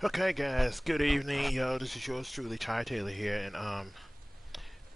Okay, guys. Good evening, yo. This is yours truly, Ty Taylor here, and um,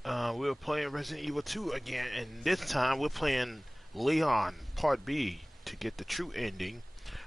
uh, we're playing Resident Evil 2 again, and this time we're playing Leon Part B to get the true ending.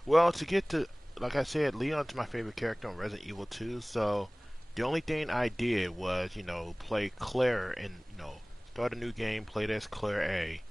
Well, to get the, like I said, Leon's my favorite character on Resident Evil 2, so the only thing I did was, you know, play Claire and, you know, start a new game, play as Claire A,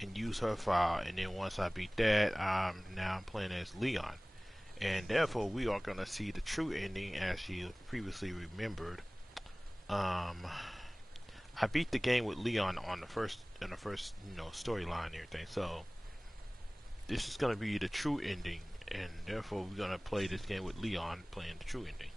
and use her file, and then once I beat that, um, now I'm playing as Leon and therefore we are going to see the true ending as you previously remembered. Um, I beat the game with Leon on the first in the first you know storyline and everything, so this is going to be the true ending, and therefore we're going to play this game with Leon playing the true ending.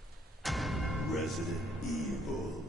Resident Evil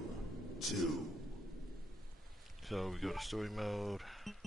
2. So we go to story mode,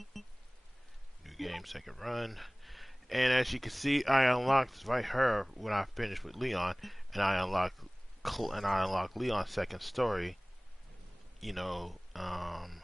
new game, second run. And as you can see, I unlocked right her when I finished with Leon, and I unlocked and I unlocked Leon's second story. You know, um,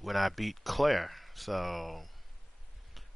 when I beat Claire. So,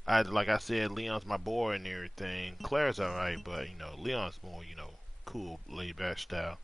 I like I said, Leon's my boy and everything. Claire's alright, but you know, Leon's more you know cool, laid back style.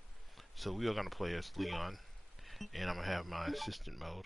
So we are gonna play as Leon, and I'm gonna have my assistant mode.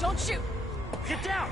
Don't shoot! Get down!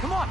Come on!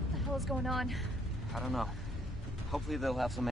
What the hell is going on? I don't know. Hopefully they'll have some